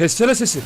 Testere sesi.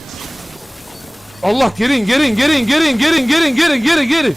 Allah gerin gerin gerin gerin gerin gerin gerin gerin gerin.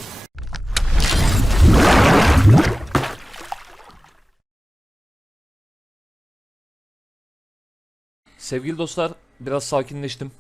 Sevgili dostlar biraz sakinleştim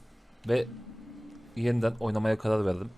ve yeniden oynamaya karar verdim.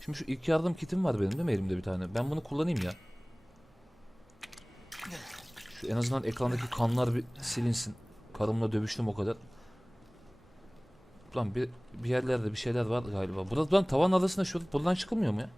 Şimdi şu ilk yardım kitim var benim değil mi elimde bir tane? Ben bunu kullanayım ya. Şu en azından ekrandaki kanlar bir silinsin. Karımla dövüştüm o kadar. Lan bir, bir yerlerde bir şeyler var galiba. Buradan tavan arasında şu buradan çıkılmıyor mu ya?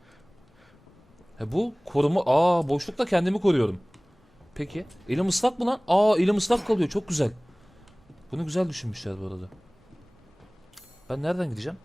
He bu koruma. Aa boşlukta kendimi koruyorum. Peki. Elim ıslak mı lan? Aa elim ıslak kalıyor. Çok güzel. Bunu güzel düşünmüşler bu arada. Ben nereden gideceğim?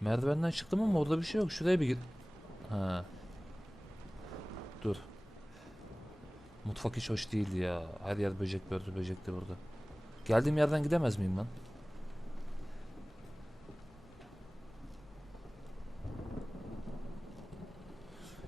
Merdivenden çıktım ama orada bir şey yok. Şuraya bir git. Ha. Dur. Mutfak hiç hoş değildi ya. Her yer böcek bördü böcekti burada. Geldiğim yerden gidemez miyim ben?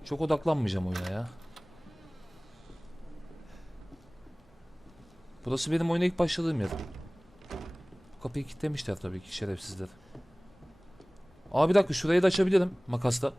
Çok odaklanmayacağım oyuna ya. Burası benim oyuna ilk başladığım yer. Bu kapıyı kilitlemişler tabii ki şerefsizler. Aa bir dakika şurayı da açabilirim makasla.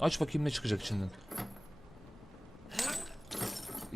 Aç bakayım ne çıkacak içinden.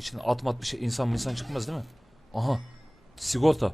İçine at mat bir şey insan mı insan çıkmaz değil mi? Aha. Sigorta.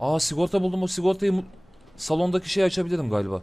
Aa sigorta buldum o sigortayı salondaki şeyi açabilirim galiba.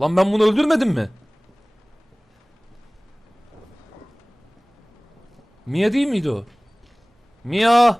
Lan ben bunu öldürmedim mi? Mia değil miydi o? Mia!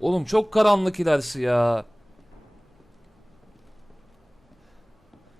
Oğlum çok karanlık ilerisi ya.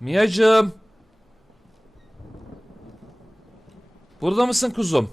Mia'cığım. Burada mısın kuzum?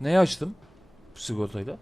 Neyi açtım? Sigortayla.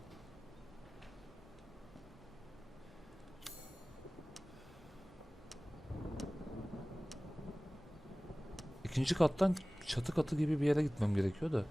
İkinci kattan çatı katı gibi bir yere gitmem gerekiyor da.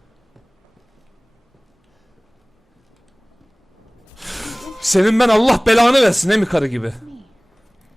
Senin ben Allah belanı versin he mi karı gibi?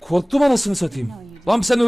Korktum anasını satayım. Lan sen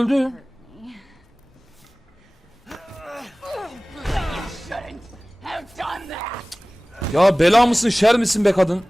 that. Ya bela mısın şer misin be kadın?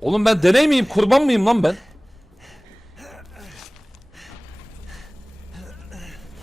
Oğlum ben deney miyim kurban mıyım lan ben?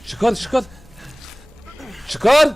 Çıkar çıkar. Çıkar.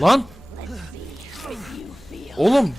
Lan. Oğlum.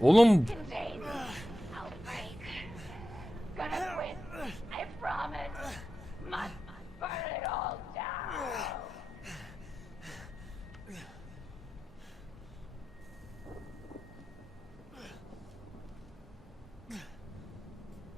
Oğlum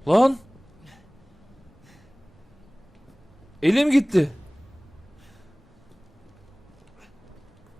Lan. Elim gitti.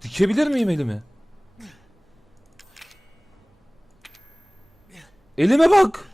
Dikebilir miyim elimi? Elime bak.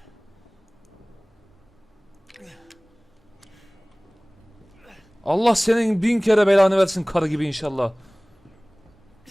Allah senin bin kere belanı versin karı gibi inşallah.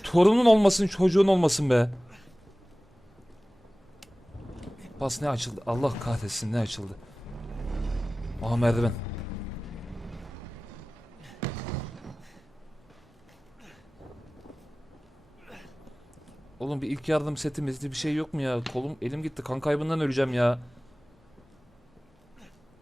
Torunun olmasın çocuğun olmasın be. Bas ne açıldı? Allah kahretsin ne açıldı? Aha merdiven. Oğlum bir ilk yardım seti meti bir şey yok mu ya? Kolum elim gitti. Kan kaybından öleceğim ya.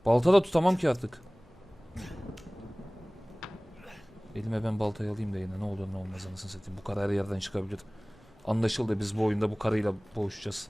Balta da tutamam ki artık. Elime ben baltayı alayım da yine ne olur ne olmaz anasını satayım. Bu kara her yerden çıkabilir. Anlaşıldı biz bu oyunda bu karıyla boğuşacağız.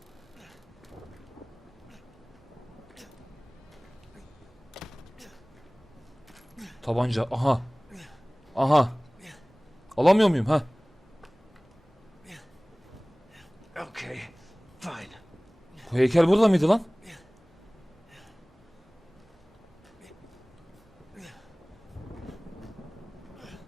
Tabanca. Aha. Aha. Alamıyor muyum ha? Okay, fine. Bu heykel burada mıydı lan?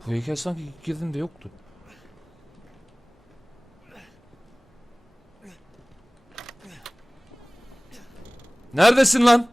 Bu heykel sanki girdiğimde yoktu. Neredesin lan?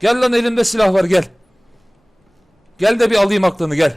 Gel lan elimde silah var gel. Gel de bir alayım aklını gel.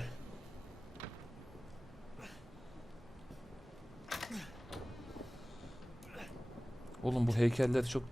Oğlum bu heykeller çok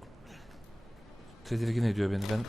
tedirgin ediyor beni. Ben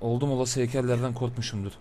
oldum olası heykellerden korkmuşumdur.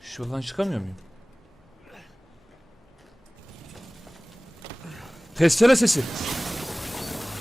Şuradan çıkamıyor muyum? Testere sesi.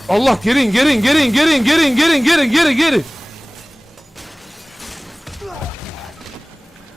Allah gerin gerin gerin gerin gerin gerin gerin gerin gerin.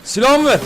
Silahımı ver.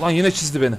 Lan yine çizdi beni.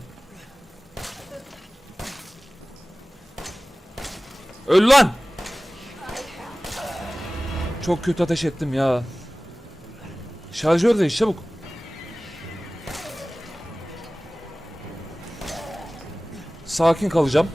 Öl lan. Çok kötü ateş ettim ya. Şarjör değiş çabuk. Sakin kalacağım.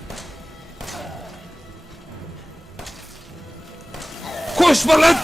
Koşma lan!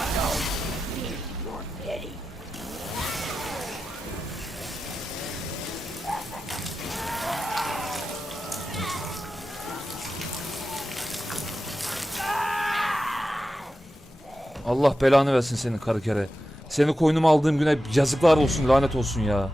Allah belanı versin senin karı kere. Seni koynuma aldığım güne yazıklar olsun lanet olsun ya.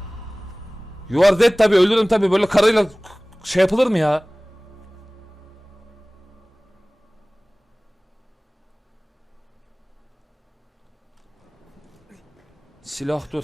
You are dead tabi ölürüm tabi böyle karıyla şey yapılır mı ya? Silah dur.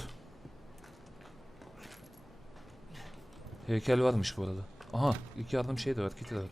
Heykel varmış bu arada. Aha ilk yardım şey de var kiti de var.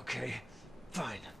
Okay, fine.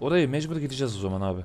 Oraya mecbur gideceğiz o zaman abi.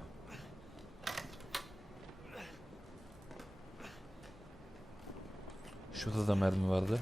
Şurada da mermi vardı.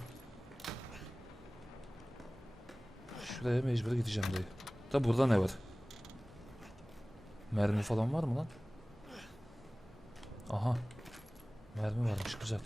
Şuraya mecbur gideceğim dayı. Da burada ne var? Mermi falan var mı lan? Aha. Mermi varmış güzel.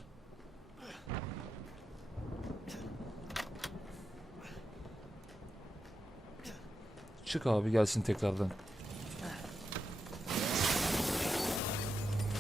Çık abi gelsin tekrardan.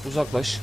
Uzaklaş.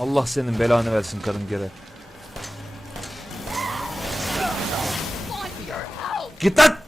Allah senin belanı versin karın gere. Git lan!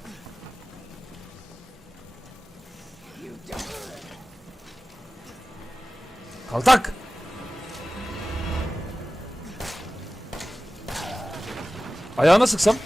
Ayağına sıksam?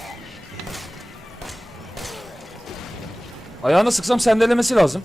Ayağına sıksam sendelemesi lazım.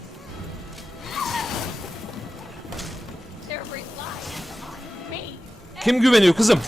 Kim güveniyor kızım?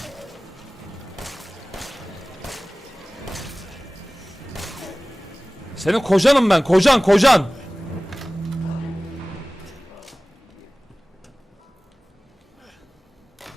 Senin kocanım ben, kocan, kocan.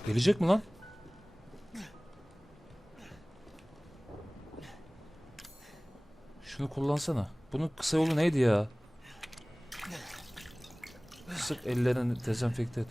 Gelecek mi lan? Şunu kullansana. Bunun kısa yolu neydi ya? Sık ellerini dezenfekte et.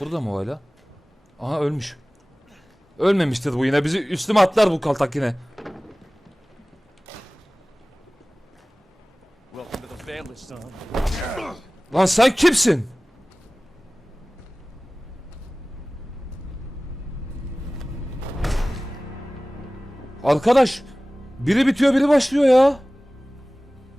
Burada mı o hala? Aha ölmüş. Ölmemiştir bu yine. Bizi üstüme atlar bu kaltak yine. Lan sen kimsin? Arkadaş biri bitiyor biri başlıyor ya.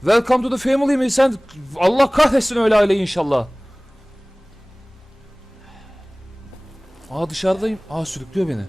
Welcome to the family mi? Sen Allah kahretsin öyle aile inşallah. Aa dışarıdayım. Aa sürüklüyor beni.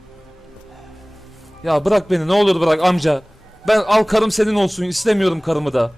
Ya bırak beni ne olur bırak amca. Ben al karım senin olsun istemiyorum karımı da.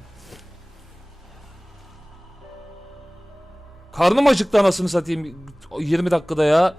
Karnım acıktı anasını satayım 20 dakikada ya.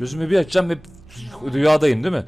Gözümü bir açacağım ve rüyadayım değil mi?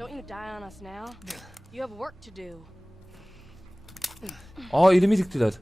Aa elimi diktiler.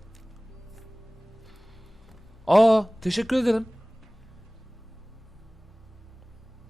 Aa teşekkür ederim.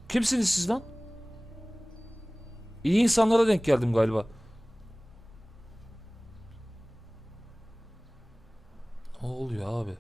Kimsiniz siz lan? İyi insanlara denk geldim galiba. Ne oluyor abi?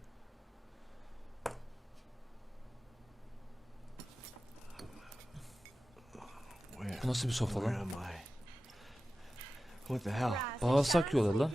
Bu nasıl bir sofra Where lan? am I? What the hell? Bağırsak yiyorlar lan.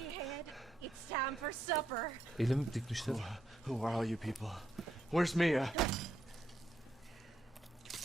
It's time for supper. Elim dikmişler. Who are all you people? Where's Mia?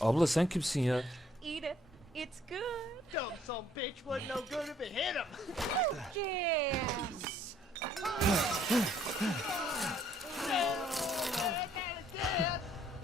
Abla sen kimsin ya? It's good. Dumb some bitch wasn't no good if it hit him. Yes.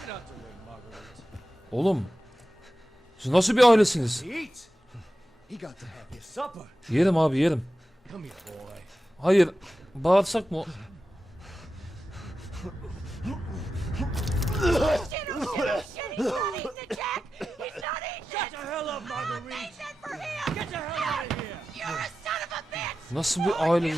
Get out the way, Marguerite. Oğlum. Siz nasıl bir ailesiniz? Yerim abi yerim. Hayır. Bağırsak mı? Shit, oh shit,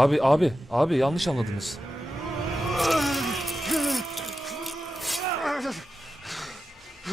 Abi abi abi yanlış anladınız.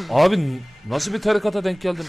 Abi nasıl bir tarikata denk geldim?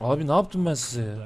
Abi ne yaptım ben size.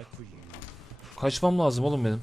Kaçmam lazım oğlum benim.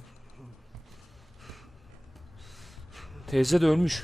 Teyze de ölmüş.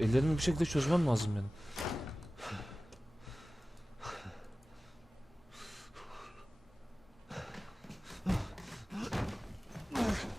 Ellerimi bir şekilde çözmem lazım benim.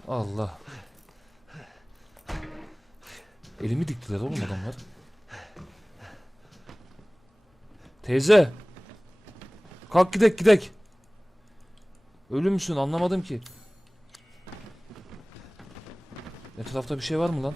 Allah. Elimi diktiler oğlum adamlar. Teyze. Kalk gidek gidek. Ölü müsün anlamadım ki. Etrafta bir şey var mı lan?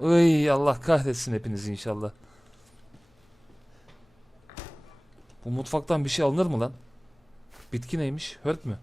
Ay Allah kahretsin hepinizi inşallah. Bu mutfaktan bir şey alınır mı lan? Bitki neymiş? Hört mü?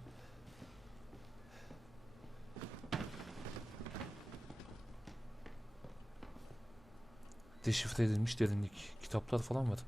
Deşifre edilmiş derinlik. Kitaplar falan var.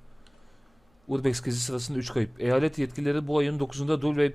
Urbex gezi sırasında 3 kayıp. Eyalet yetkilileri bu ayın 9'unda Dul ve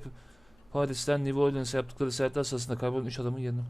Paris'ten New Orleans'a yaptıkları seyahatler sırasında kaybolan 3 adamın yerini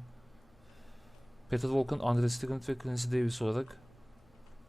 Peter Volkan, Andre Stigant ve Clancy Davis olarak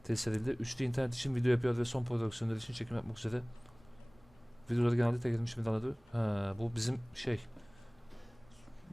test edildi. Üçlü internet için video yapıyor ve son prodüksiyonlar için çekim yapmak üzere. Videoları genelde tek edilmiş milyonları. Ha, bu bizim şey.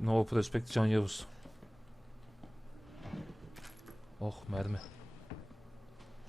Nova Prospect Can Yavuz. Oh mermi.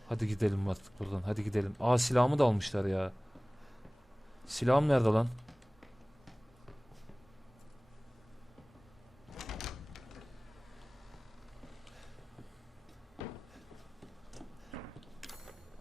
Hadi gidelim artık buradan. Hadi gidelim. Aa silahımı da almışlar ya. Silahım nerede lan?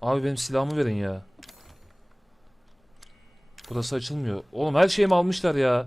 Abi benim silahımı verin ya. Burası açılmıyor. Oğlum her şeyimi almışlar ya.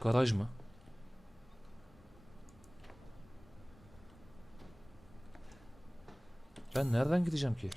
Garaj mı? Ben nereden gideceğim ki?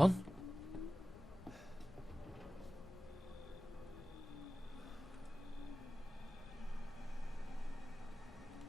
Lan.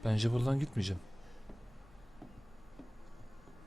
Bence buradan gitmeyeceğim.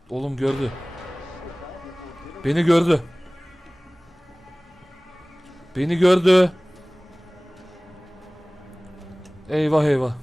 Oğlum gördü. Beni gördü. Beni gördü. Eyvah eyvah.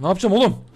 Ne yapacağım oğlum?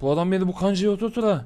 Bu adam beni bu kancaya oturtur ha.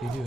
Geliyor.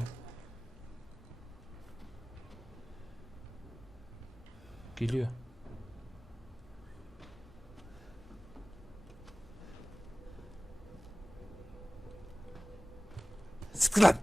Geliyor. Sıkı lan.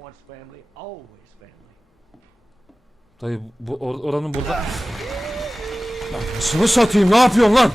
Once family, always family. Dayı bu or- oranın burada. Nasıl satayım? Ne yapıyorsun lan?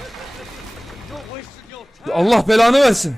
Allah belanı versin.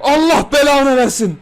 Allah belanı versin.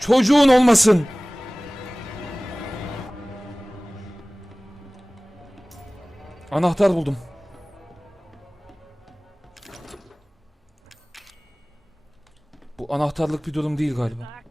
Çocuğun olmasın. Anahtar buldum. Bu anahtarlık bir durum değil galiba.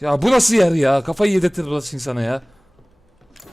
Ya bu nasıl yer ya? Kafayı yedirtir burası insana ya.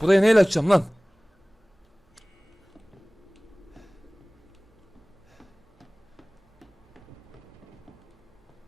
Buraya neyle açacağım lan?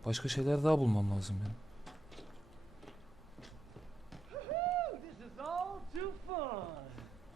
Başka şeyler daha bulmam lazım benim.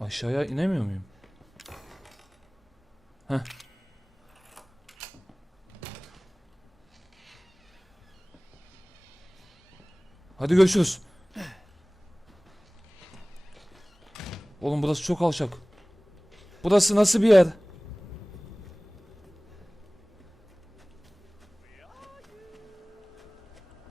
Aşağıya inemiyor muyum? Heh. Hadi görüşürüz. Oğlum burası çok alçak. Burası nasıl bir yer?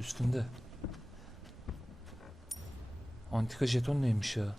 Üstünde. Antika jeton neymiş ya?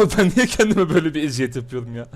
Abi ben niye kendime böyle bir eziyet yapıyorum ya?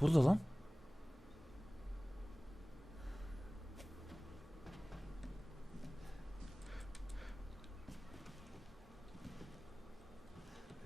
Burada lan.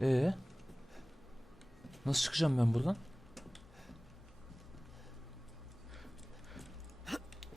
Ee? Nasıl çıkacağım ben buradan?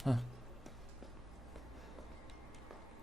Heh.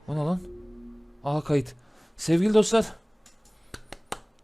O ne lan? Aha kayıt. Sevgili dostlar.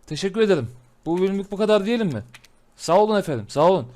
Teşekkür ederim. Bu bölümlük bu kadar diyelim mi? Sağ olun efendim. Sağ olun.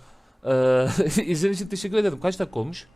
Ee, izlediğiniz için teşekkür ederim. Kaç dakika olmuş?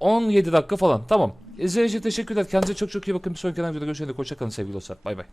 17 dakika falan. Tamam. İzlediğiniz için teşekkürler. Kendinize çok çok iyi bakın. Bir sonraki videoda görüşene dek hoşça kalın sevgili dostlar. Bay bay.